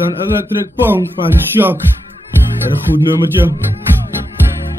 dan electric punk van shock. En een goed nummertje.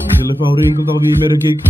De telefoon rinkelt alweer, merk ik.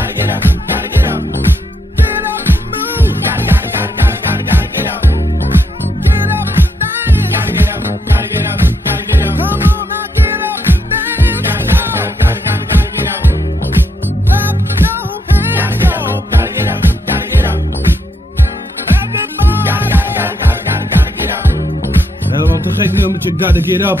ik gotta get up.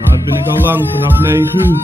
Nou, dat ben ik al lang, vanaf 9 uur.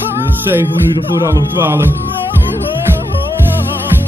En 7 uur voor half 12.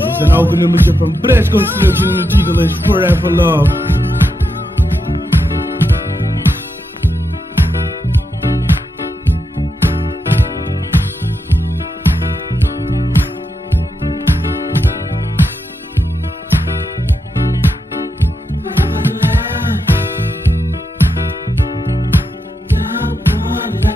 Er is dan ook een nummertje van Press Construction en de titel is Forever Love.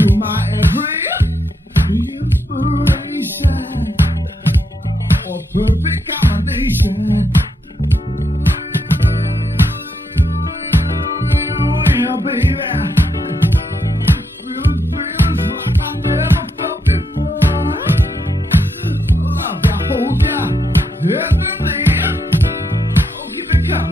you my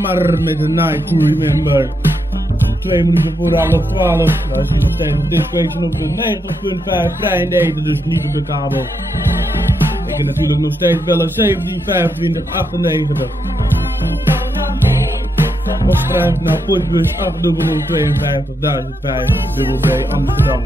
maar met de Night to Remember. Twee minuten voor half twaalf. Daar zit nog steeds de op de 90.5. Vrij in de eten, dus niet op de kabel. Ik kan natuurlijk nog steeds bellen 17 25 98. Of schrijf naar potbus 800 52 B Amsterdam.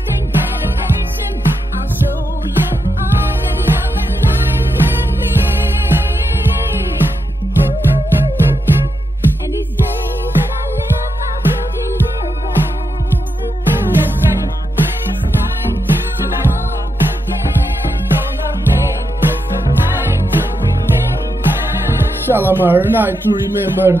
remember, night to remember.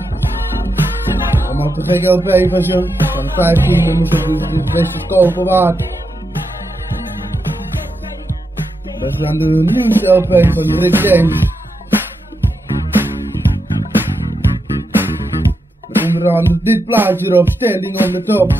Allemaal op een gekke LP van ze. Van 15 nummers op het beste kopen waard. Dat is dan de nieuwste LP van Rick James. Met onder andere dit plaatje erop, Standing on the Top.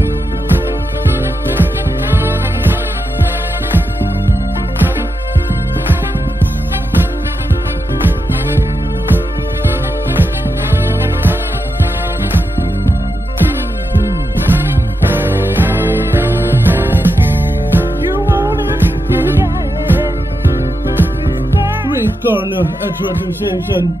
Edward en Simpson.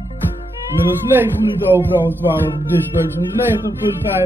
Inmiddels 9 minuten over half 12 op Discord van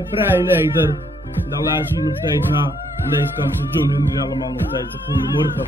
90.5 Vrijneder. En dan luister je nog steeds naar. Deze kant is John en die allemaal nog steeds een goedemorgen.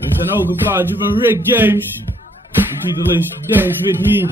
Er zijn ook een plaatje van Rick James. De titel is Dance With Me.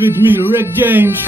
with me, Rick James.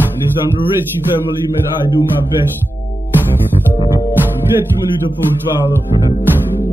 And this is dan Richie Family met I Do My Best. 13 minuten voor 12.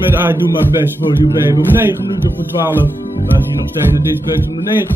met I Do My Best For You Baby. Om 9 minuten voor 12. Wij zien nog steeds de discreet om de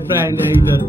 9.5 Vrijnheden.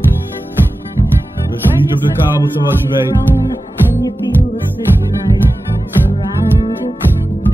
We zijn niet op de kabel zoals je weet.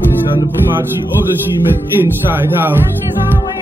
Dit is dan de formatie Odyssey met Inside House.